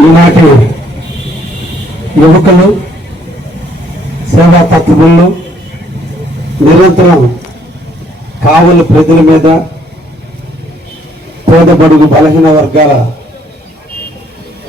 ఈనాటి యువకులు సేవా తత్వములు నిరంతరం కావలి ప్రజల మీద పేద బడుగు బలహీన వర్గాల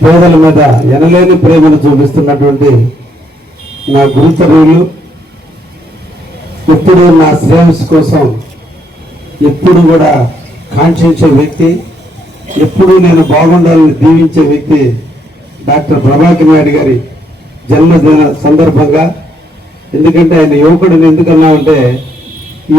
పేదల మీద ఎనలేని ప్రేమను చూపిస్తున్నటువంటి నా గురుతరువులు ఎప్పుడు నా శ్రేయస్ కోసం ఎప్పుడు కూడా కాంక్షించే వ్యక్తి ఎప్పుడు నేను బాగుండాలని దీవించే వ్యక్తి డాక్టర్ ప్రభాకర్ నాయుడు గారి జన్మదిన సందర్భంగా. ఎందుకంటే ఆయన యువకుడిని ఎందుకన్నా అంటే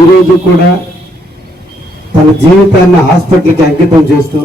ఈరోజు కూడా తన జీవితాన్ని హాస్పిటల్కి అంకితం చేస్తూ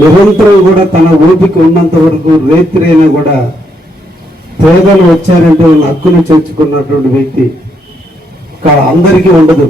నిరంతరం కూడా తన ఊపికి ఉన్నంత వరకు రేత్రి అయినా కూడా పేదలు వచ్చారంటే వాళ్ళ హక్కును చేర్చుకున్నటువంటి వ్యక్తి కా అందరికీ ఉండదు.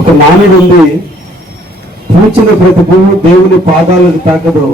ఒక నానుడు ఉంది పూచిన ప్రతి పువ్వు దేవుని పాదాలకు తాకదు.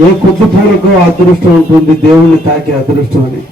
ఏ కొద్ది పూలకు అదృష్టం ఉంటుంది దేవుడిని తాకే అదృష్టం అని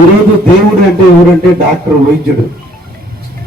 ఈరోజు దేవుడు అంటే ఎవరంటే డాక్టర్ వైద్యుడు.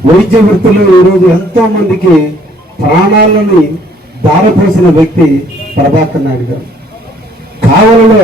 వైద్య వృత్తిలో ఈరోజు ఎంతో మందికి ప్రాణాలని దారపోసిన వ్యక్తి ప్రభాకర్ నాయుడు గారు. కావలలో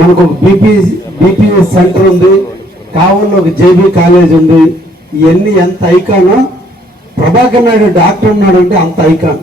మనకు ఒక బీపీ బీపీఎస్ సెంటర్ ఉంది కావలలో ఒక జేబీ కాలేజ్ ఉంది. ఇవన్నీ ఎంత ఐకానో ప్రభాకర్ నాయుడు డాక్టర్ ఉన్నాడు అంటే అంత ఐకాన్.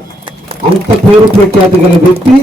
అంత పేరు ప్రఖ్యాతి గల వ్యక్తి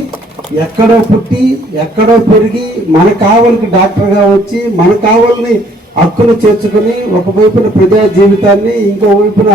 ఎక్కడో పుట్టి ఎక్కడో పెరిగి మన కావలికి డాక్టర్గా వచ్చి మన కావలిని హక్కును చేర్చుకొని ఒకవైపున ప్రజా జీవితాన్ని ఇంకో వైపున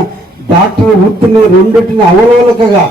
డాక్టర్ వృత్తిని రెండింటిని అవలోలకగా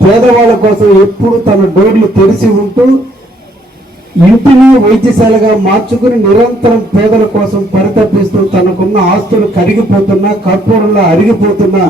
పేదవాళ్ళ కోసం ఎప్పుడు తన డోర్లు తెరిచి ఉంటూ ఇంటిని వైద్యశాలగా మార్చుకుని నిరంతరం పేదల కోసం పరితపిస్తూ తనకున్న ఆస్తులు కరిగిపోతున్నా కర్పూరంలో అరిగిపోతున్నా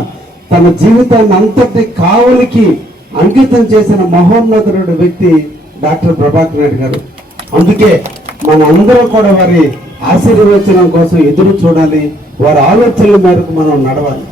తన జీవితాన్ని అంతటి కావలికి అంకితం చేసిన మహోన్నతుడు వ్యక్తి డాక్టర్ ప్రభాకర్ రెడ్డి గారు. అందుకే మన అందరూ కూడా వారి ఆశీర్వచనం కోసం ఎదురు చూడాలి. వారి ఆలోచనల మేరకు మనం నడవాలి.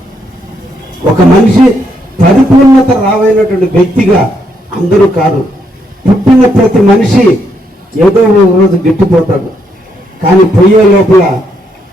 ఒక మనిషి పరిపూర్ణత రావైనటువంటి వ్యక్తిగా అందరూ కాదు. పుట్టిన ప్రతి మనిషి ఏదో ఒక రోజు గిట్టిపోతాడు. కానీ పోయే లోపల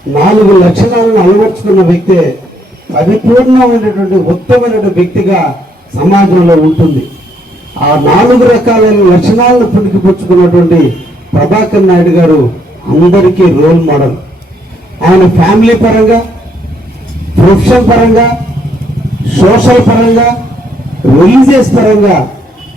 నాలుగు లక్షణాలను అలవర్చుకున్న వ్యక్తే పరిపూర్ణమైనటువంటి ఉత్తమమైనటువంటి వ్యక్తిగా సమాజంలో ఉంటుంది. ఆ నాలుగు రకాలైన లక్షణాలను పుణికిపుచ్చుకున్నటువంటి ప్రభాకర్ నాయుడు గారు అందరికీ రోల్ మోడల్. ఆయన ఫ్యామిలీ పరంగా ప్రొఫెషన్ పరంగా సోషల్ పరంగా రిలీజియస్ పరంగా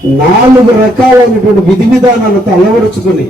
నాలుగు రకాలైనటువంటి విధి విధానాలతో అలవరుచుకుని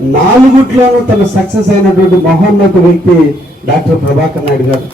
నాలుగుట్లోనూ తన సక్సెస్ అయినటువంటి మహోన్నత వ్యక్తి డాక్టర్ ప్రభాకర్ నాయుడు గారు.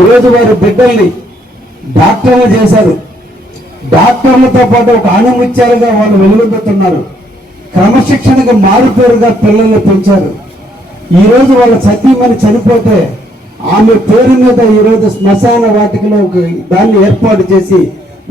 ఈరోజు వారి బిడ్డల్ని డాక్టర్లు చేశారు. డాక్టర్లతో పాటు ఒక ఆణిముత్యాలుగా వాళ్ళు వెలుగొందుతున్నారు క్రమశిక్షణకు మారుపేరుగా పిల్లల్ని పెంచారు ఈ రోజు వాళ్ళ సతీమణి చనిపోతే ఆమె పేరు మీద ఈ రోజు శ్మశాన వాటికలో ఒక దాన్ని ఏర్పాటు చేసి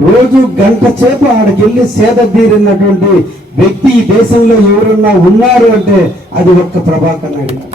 రోజు గంట సేపు ఆడికి వెళ్ళి సేద తీరినటువంటి వ్యక్తి ఈ దేశంలో ఎవరున్నా ఉన్నారు అంటే అది ఒక్క ప్రభాకర్ నాయుడు గారు.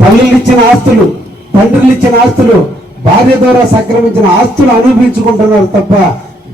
తల్లులు ఇచ్చిన ఆస్తులు తండ్రులు ఇచ్చిన ఆస్తులు భార్య ద్వారా సంక్రమించిన ఆస్తులు అనుభవించుకుంటున్నారు తప్ప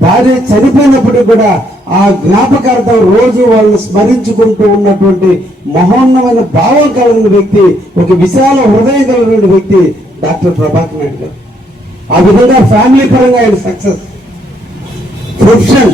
భార్య చనిపోయినప్పటికీ కూడా ఆ జ్ఞాపకార్థం రోజు వాళ్ళని స్మరించుకుంటూ ఉన్నటువంటి మహోన్నమైన భావం కలిగిన వ్యక్తి ఒక విశాల హృదయం కలిగిన వ్యక్తి డాక్టర్ ప్రభాకర్ నాయుడు గారు. ఆ విధంగా ఫ్యామిలీ పరంగా ఆయన సక్సెస్. ప్రొఫెషన్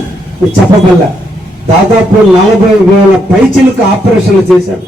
చెప్పగల దాదాపు నలభై వేల పైచిలకు ఆపరేషన్లు చేశాడు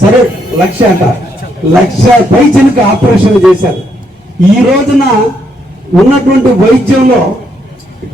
సరే లక్ష అంట. లక్ష పైచిలకు ఆపరేషన్లు చేశారు. ఈ రోజున ఉన్నటువంటి వైద్యంలో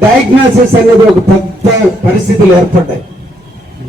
డయాగ్నోసిస్ అనేది ఒక పెద్ద పరిస్థితులు ఏర్పడ్డాయి.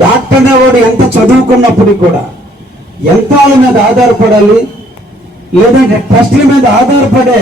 డాక్టర్ అనేవాడు ఎంత చదువుకున్నప్పటికీ కూడా యంత్రాల మీద ఆధారపడాలి లేదంటే ట్రస్టుల మీద ఆధారపడే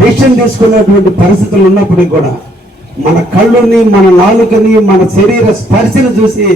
డిసిషన్ తీసుకునేటువంటి పరిస్థితులు ఉన్నప్పటికీ కూడా మన కళ్ళుని మన నాలుకని మన శరీర స్పర్శను చూసి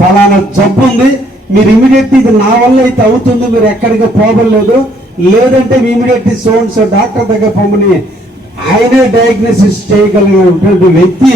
పలానా జబ్బు ఉంది మీరు ఇమీడియట్లీ ఇది నా వల్ల అయితే అవుతుంది మీరు ఎక్కడికి పోవలేదు లేదంటే ఇమీడియట్లీ సోన్స్ డాక్టర్ దగ్గర పొమ్మని ఆయనే డయాగ్నోసిస్ చేయగలిగినటువంటి వ్యక్తి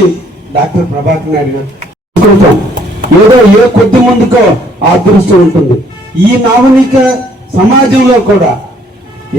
డాక్టర్ ప్రభాకర్ నాయుడు గారు. ఏదో ఏ కొద్ది ముందుకో ఆ అదృష్టం ఉంటుంది. ఈ నావనిక సమాజంలో కూడా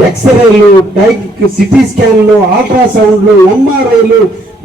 ఎక్స్రేలు డైక్ సిటీ స్కాన్లు అల్ట్రాసౌండ్లు ఎంఆర్ఐలు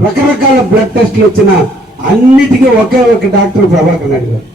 రకరకాల బ్లడ్ టెస్ట్లు వచ్చిన అన్నిటికీ ఒకే ఒక డాక్టర్ ప్రభాకర్ నాయుడు గారు.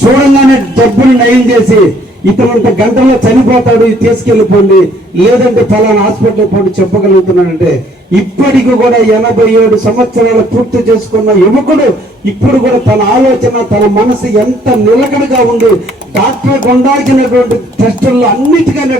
చూడంగానే జబ్బుని నయం చేసి ఇటువంటి గంటల్లో చనిపోతాడు తీసుకెళ్ళిపోండి. లేదంటే ఫలానా హాస్పిటల్ పోండి చెప్పగలుగుతున్నాడంటే ఇప్పటికి కూడా ఎనభై ఏడు సంవత్సరాలు పూర్తి చేసుకున్న యువకుడు ఇప్పుడు కూడా తన ఆలోచన తన మనసు ఎంత నిలకడగా ఉంది డాక్టర్ ఉండాల్సినటువంటి టెస్టుల్లో అన్నిటికన్నా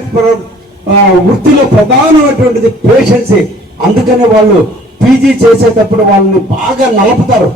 ఆ, వృత్తిలో ప్రధానమైనటువంటిది పేషెన్సీ అందుకనే వాళ్ళు పీజీ చేసేటప్పుడు వాళ్ళని బాగా నలుపుతారు.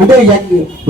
అంటే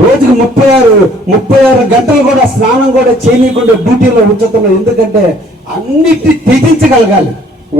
రోజుకి ముప్పై ఆరు ముప్పై ఆరు గంటలు కూడా స్నానం కూడా చేయకుండా డ్యూటీలో ఉంచుతున్నాం ఎందుకంటే అన్నిటి తెగించగలగాలి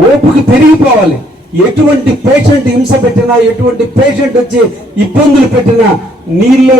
ఓపిక పెరిగిపోవాలి. ఎటువంటి పేషెంట్ హింస పెట్టినా ఎటువంటి పేషెంట్ వచ్చి ఇబ్బందులు పెట్టినా నీళ్ళు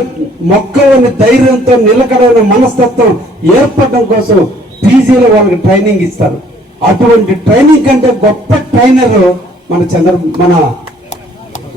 మొక్కవని ధైర్యంతో నిలకడైన మనస్తత్వం ఏర్పడడం కోసం పీజీలో వాళ్ళకి ట్రైనింగ్ ఇస్తారు. అటువంటి ట్రైనింగ్ కంటే గొప్ప ట్రైనర్ మన చంద్ర మన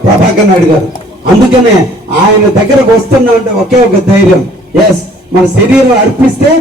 ప్రభాకర్ నాయుడు గారు. అందుకనే ఆయన దగ్గరకు వస్తున్నామంటే ఒకే ఒక ధైర్యం. ఎస్ మన శరీరం అర్పిస్తే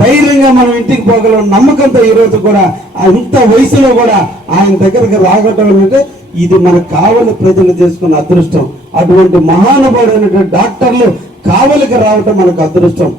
ధైర్యంగా మనం ఇంటికి పోగలం. నమ్మకంతో ఈ రోజు కూడా అంత వయసులో కూడా ఆయన దగ్గరకు రాగటం అంటే ఇది మనకు కావలి ప్రజలు చేసుకున్న అదృష్టం. అటువంటి మహానుభావుడైనటువంటి డాక్టర్లు కావలికి రావటం మనకు అదృష్టం.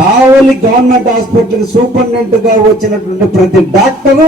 కావలి గవర్నమెంట్ హాస్పిటల్కి సూపరింటెండెంట్గా వచ్చినటువంటి ప్రతి డాక్టరు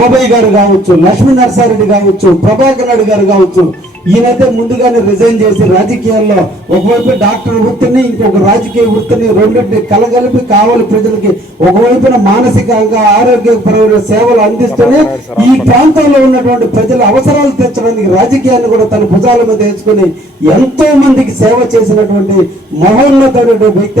ఓబై గారు కావచ్చు లక్ష్మీ నరసారెడ్డి కావచ్చు ప్రభాకర్ రెడ్డి గారు కావచ్చు ఈయనైతే ముందుగానే రిజైన్ చేసి రాజకీయాల్లో ఒకవైపు డాక్టర్ వృత్తిని ఇంకొక రాజకీయ వృత్తిని రెండింటిని కలగలిపి కావాలి ప్రజలకి. ఒకవైపున మానసికంగా ఆరోగ్యపరమైన సేవలు అందిస్తూనే ఈ ప్రాంతంలో ఉన్నటువంటి ప్రజల అవసరాలు తీర్చడానికి రాజకీయాన్ని కూడా తన భుజాల మీద వేసుకుని ఎంతో మందికి సేవ చేసినటువంటి మహోన్నతమైన వ్యక్తి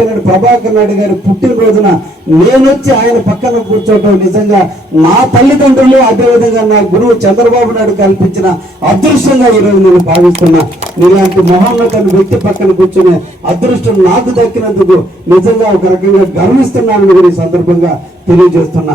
అయిన ప్రభాకర్ నాయుడు గారి పుట్టినరోజున నేనొచ్చి ఆయన పక్కన కూర్చోవటం నిజంగా నా తల్లిదండ్రులు అదేవిధంగా నా గురువు చంద్రబాబు నాయుడు కల్పించిన అదృష్టంగా ఈరోజు నేను భావిస్తున్నా నీలాంటి మహోన్నత వ్యక్తి పక్కన కూర్చునే అదృష్టం నాకు దక్కినందుకు నిజంగా ఒక రకంగా గర్విస్తున్నానని కూడా ఈ సందర్భంగా తెలియజేస్తున్నా.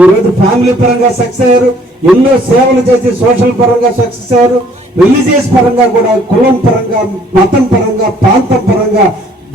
ఈ రోజు ఫ్యామిలీ పరంగా సక్సెస్ అయ్యారు. ఎన్నో సేవలు చేసి సోషల్ పరంగా సక్సెస్ అయ్యారు. రిలీజియస్ పరంగా కూడా కులం పరంగా మతం పరంగా ప్రాంతం పరంగా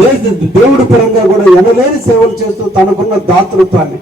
దేశ దేవుడి పరంగా కూడా ఎనలేని సేవలు చేస్తూ తనకున్న దాతృత్వాన్ని.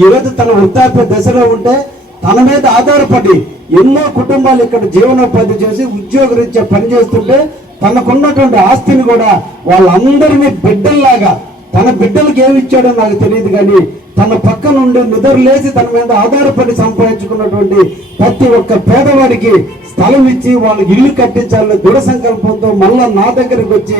ఈ రోజు తన వృద్ధాప్య దశలో ఉంటే తన మీద ఆధారపడి ఎన్నో కుటుంబాలు ఇక్కడ జీవనోపాధి చేసి ఉద్యోగరీత్యా పనిచేస్తుంటే తనకున్నటువంటి ఆస్తిని కూడా వాళ్ళందరినీ బిడ్డల్లాగా తన బిడ్డలకు ఏమి ఇచ్చాడో నాకు తెలియదు కానీ తన పక్క నుండి నిద్ర లేచి తన మీద ఆధారపడి సంపాదించుకున్నటువంటి ప్రతి ఒక్క పేదవాడికి స్థలం ఇచ్చి వాళ్ళకి ఇల్లు కట్టించాలని దృఢ సంకల్పంతో మళ్ళా నా దగ్గరికి వచ్చి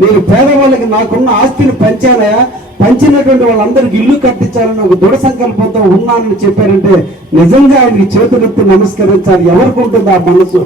నేను పేదవాళ్ళకి నాకున్న ఆస్తిని పంచానయా పంచినటువంటి వాళ్ళందరికీ ఇల్లు కట్టించాలని ఒక దృఢ సంకల్పంతో ఉన్నానని చెప్పారంటే నిజంగా ఆయనకి చేతులెత్తి నమస్కరించాలి. ఎవరికి ఉంటుంది ఆ మనసు?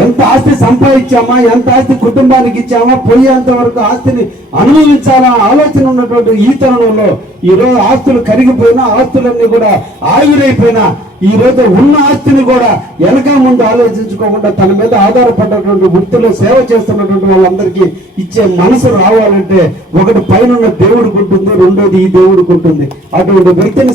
ఎంత ఆస్తి సంపాదించామా? ఎంత ఆస్తి కుటుంబానికి ఇచ్చామా? పోయేంత వరకు ఆస్తిని అనుభవించాలా? ఆలోచన ఉన్నటువంటి ఈ తరుణంలో ఈరోజు రోజు ఆస్తులు కరిగిపోయినా ఆస్తులన్నీ కూడా ఆవిరైపోయినా ఈ రోజు ఉన్న ఆస్తిని కూడా వెనక ముందు ఆలోచించుకోకుండా తన మీద ఆధారపడ్డటువంటి వృత్తిలో సేవ చేస్తున్నటువంటి వాళ్ళందరికీ ఇచ్చే మనసు రావాలంటే ఒకటి పైన దేవుడికి ఉంటుంది రెండోది ఈ దేవుడికి ఉంటుంది. అటువంటి వ్యక్తిని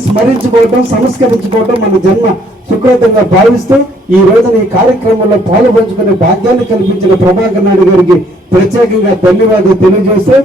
స్మరించుకోవటం సంస్కరించుకోవటం మన జన్మ సుకృతంగా భావిస్తూ ఈ రోజున ఈ కార్యక్రమంలో పాలు పంచుకునే భాగ్యాన్ని కల్పించిన ప్రభాకర్ నాయుడు గారికి ప్రత్యేకంగా ధన్యవాదాలు తెలియజేస్తూ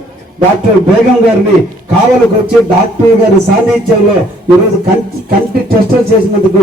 డాక్టర్ బేగం గారిని కావలకు వచ్చి డాక్టర్ గారి సాన్నిధ్యంలో ఈరోజు కంటి కంటి టెస్టులు చేసినందుకు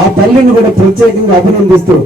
ఆ తల్లిని కూడా ప్రత్యేకంగా అభినందిస్తూ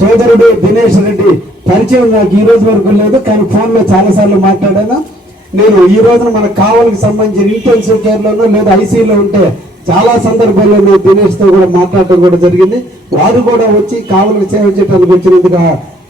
సోదరుడు దినేష్ రెడ్డి పరిచయం నాకు ఈ రోజు వరకు లేదు కానీ ఫోన్లో చాలాసార్లు మాట్లాడాను. నేను ఈ రోజున మన కావలికి సంబంధించిన ఇంటెన్సివ్ కేర్లోనో లేదా ఐసీలో ఉంటే చాలా సందర్భాల్లో నేను దినేష్తో కూడా మాట్లాడటం కూడా జరిగింది. వారు కూడా వచ్చి కావలకు సేవ చేయడానికి వచ్చినందుకు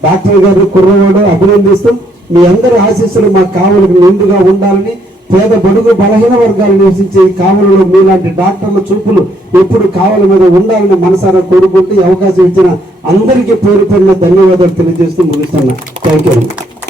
డాక్టర్ గారు కుర్రవాడు అభినందిస్తూ మీ అందరి ఆశీస్సులు మాకు కావలికి నిండుగా ఉండాలని పేద బడుగు బలహీన వర్గాలు నివసించే ఈ కావలిలో మీలాంటి డాక్టర్ల చూపులు ఎప్పుడు కావలి మీద ఉండాలని మనసారా కోరుకుంటూ అవకాశం ఇచ్చిన అందరికీ పేరు పేరున ధన్యవాదాలు తెలియజేస్తూ ముగిస్తున్నా. థ్యాంక్ యూ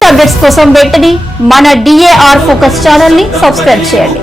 అప్డేట్స్ కోసం వెంటనే మన డిఏఆర్ ఫోకస్ ఛానల్ని సబ్స్క్రైబ్ చేయండి.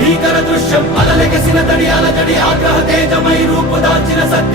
భీకర దృశ్యం అలలెగసిన తడి అలజడి ఆగ్రహ తేజమై రూపుదాల్చిన సత్యం.